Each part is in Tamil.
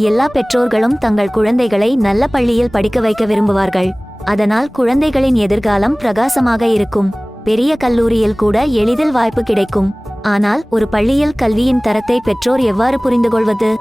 எல்லா பெற்றோர்களும் தங்கள் குழந்தைகளை நல்ல பள்ளியில் படிக்க வைக்க விரும்புவார்கள். அதனால் குழந்தைகளின் எதிர்காலம் பிரகாசமாக இருக்கும். பெரிய கல்லூரியில் கூட எளிதில் வாய்ப்பு கிடைக்கும். ஆனால் ஒரு பள்ளியில் கல்வியின் தரத்தை பெற்றோர் எவ்வாறு புரிந்து கொள்வது?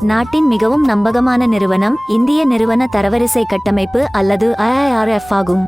நாட்டின் மிகவும் நம்பகமான நிறுவனம் இந்திய நிறுவன தரவரிசை கட்டமைப்பு அல்லது ஐஐஆர்எஃப் ஆகும்.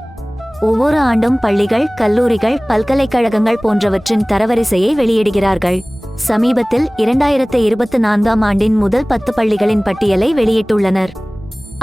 ஒவ்வொரு ஆண்டும் பள்ளிகள் கல்லூரிகள் பல்கலைக்கழகங்கள் போன்றவற்றின் தரவரிசையை வெளியிடுகிறார்கள். சமீபத்தில் இரண்டாயிரத்து இருபத்தி நான்காம் ஆண்டின் முதல் பத்து பள்ளிகளின் பட்டியலை வெளியிட்டுள்ளனர்.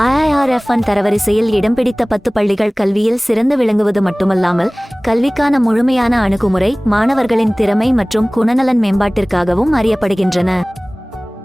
ஐஐஆர்எஃப்என் தரவரிசையில் இடம் பிடித்த பத்து பள்ளிகள் கல்வியில் சிறந்து விளங்குவது மட்டுமல்லாமல் கல்விக்கான முழுமையான அணுகுமுறை மாணவர்களின் திறமை மற்றும் குணநலன் மேம்பாட்டிற்காகவும் அறியப்படுகின்றன.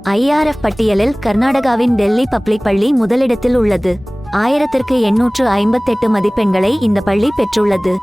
ஐஆர்எஃப் பட்டியலில் கர்நாடகாவின் டெல்லி பப்ளிக் பள்ளி முதலிடத்தில் உள்ளது. ஆயிரத்திற்கு எண்ணூற்று ஐம்பத்தெட்டு மதிப்பெண்களை இந்த பள்ளி பெற்றுள்ளது.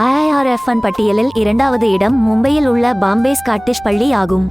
ஐஐஆர்எஃப்என் பட்டியலில் இரண்டாவது இடம் மும்பையில் உள்ள பாம்பே ஸ்காட்டிஷ் பள்ளி ஆகும்.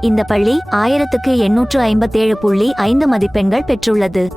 இந்த பள்ளி ஆயிரத்துக்கு எண்ணூற்று ஐம்பத்தேழு புள்ளி ஐந்து மதிப்பெண்கள் பெற்றுள்ளது.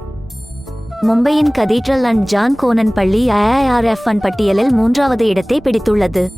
மும்பையின் கதீட்ரல் அண்ட் ஜான் கோனன் பள்ளி ஐஐஆர்எஃப்என் பட்டியலில் மூன்றாவது இடத்தை பிடித்துள்ளது.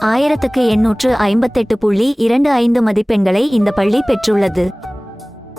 ஆயிரத்துக்கு எண்ணூற்று ஐம்பத்தெட்டு புள்ளி இரண்டு ஐந்து மதிப்பெண்களை இந்த பள்ளி பெற்றுள்ளது.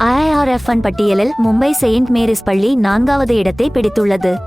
ஐஐஆர்எஃப்என் பட்டியலில் மும்பை செயின்ட் மேரிஸ் பள்ளி நான்காவது இடத்தை பிடித்துள்ளது.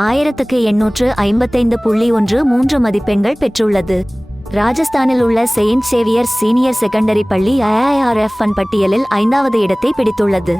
ஆயிரத்துக்கு எண்ணூற்று ஐம்பத்தைந்து புள்ளி ஒன்று மூன்று மதிப்பெண்கள் பெற்றுள்ளது. ராஜஸ்தானில் உள்ள செயின்ட் சேவியர் சீனியர் செகண்டரி பள்ளி ஐஐஆர்எஃப்என் பட்டியலில் ஐந்தாவது இடத்தை பிடித்துள்ளது.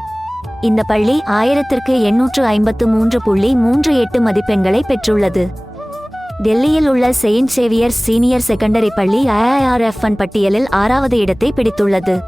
இந்த பள்ளி ஆயிரத்திற்கு எண்ணூற்று ஐம்பத்து மூன்று புள்ளி மூன்று எட்டு மதிப்பெண்களை பெற்றுள்ளது. டெல்லியில் உள்ள செயின்ட் சேவியர் சீனியர் செகண்டரி பள்ளி ஐஐஆர்எஃப்என் பட்டியலில் ஆறாவது இடத்தை பிடித்துள்ளது.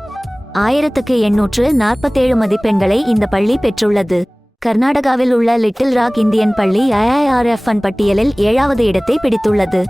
ஆயிரத்துக்கு எண்ணூற்று நாற்பத்தேழு மதிப்பெண்களை இந்த பள்ளி பெற்றுள்ளது. கர்நாடகாவில் உள்ள லிட்டில் ராக் இந்தியன் பள்ளி ஐஐஆர்எஃப்என் பட்டியலில் ஏழாவது இடத்தை பிடித்துள்ளது.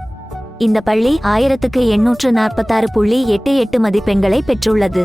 இந்த பள்ளி ஆயிரத்துக்கு எண்ணூற்று நாற்பத்தாறு புள்ளி எட்டு எட்டு மதிப்பெண்களை பெற்றுள்ளது.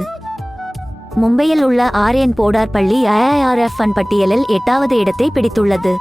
மும்பையில் உள்ள ஆரியன் போடார் பள்ளி ஐஐஆர்எஃப்என் பட்டியலில் எட்டாவது இடத்தை பிடித்துள்ளது.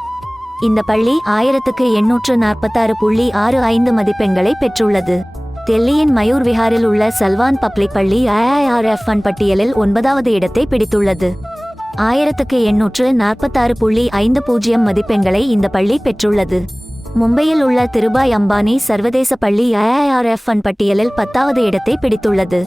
இந்த பள்ளி ஆயிரத்துக்கு எண்ணூற்று நாற்பத்தாறு புள்ளி ஆறு ஐந்து மதிப்பெண்களை பெற்றுள்ளது. டெல்லியின் மயூர் விஹாரில் உள்ள சல்வான் பப்ளிக் பள்ளி ஐஐஆர்எஃப்என் பட்டியலில் ஒன்பதாவது இடத்தை பிடித்துள்ளது. ஆயிரத்துக்கு எண்ணூற்று நாற்பத்தாறு புள்ளி ஐந்து பூஜ்ஜியம் மதிப்பெண்களை இந்த பள்ளி பெற்றுள்ளது. மும்பையில் உள்ள திருபாய் அம்பானி சர்வதேச பள்ளி ஐஐஆர்எஃப்என் பட்டியலில் பத்தாவது இடத்தை பிடித்துள்ளது.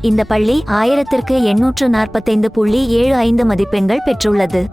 இந்த பள்ளி ஆயிரத்திற்கு எண்ணூற்று நாற்பத்தைந்து புள்ளி ஏழு ஐந்து மதிப்பெண்கள் பெற்றுள்ளது.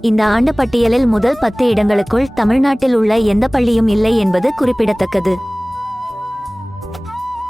இந்த ஆண்டு பட்டியலில் முதல் பத்து இடங்களுக்குள் தமிழ்நாட்டில் உள்ள எந்த பள்ளியும் இல்லை என்பது குறிப்பிடத்தக்கது.